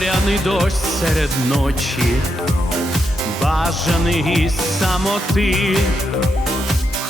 зоряний дощ серед ночі, бажаний із самоти.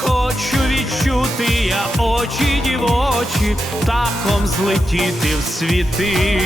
Хочу відчути я очі дівочі, птахом злетіти в світи,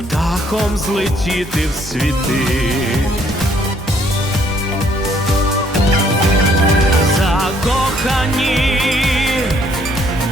птахом злетіти в світи. Закохані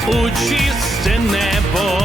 у чисте небо,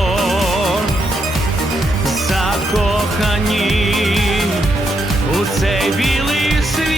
цей білий світ,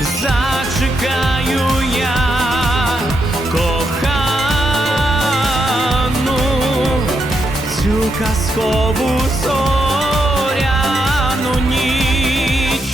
зачекаю я кохану. Цю казкову зоряну ніч.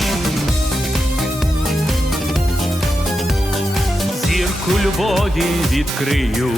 Зірку любові відкрию,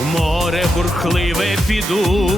в море бурхливе піду,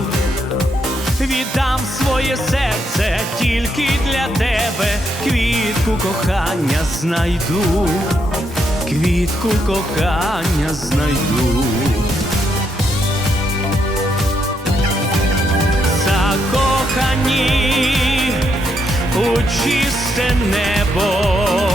віддам своє серце тільки для тебе, квітку кохання знайду, квітку кохання знайду. Закохані у чисте небо.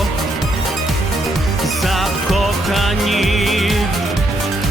Закохані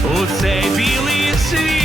у цей білий світ,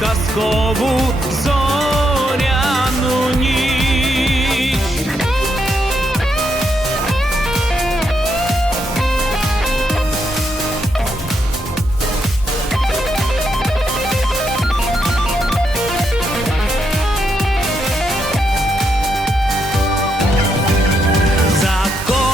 казкову зоряну ніч.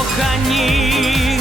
закохані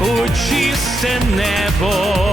у чисте небо,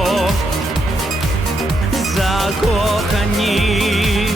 закохані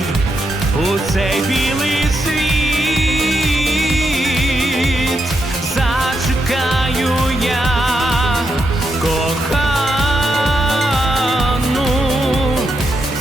у цей білий світ, зачекаю я кохану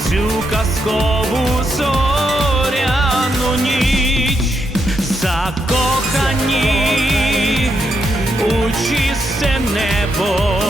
цю казкову зоряну ніч. Закохані у чисте небо,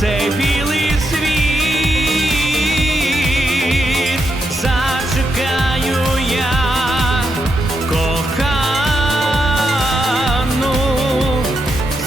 цей білий світ, зачекаю я кохану.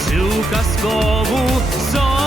Цю казкову зоряну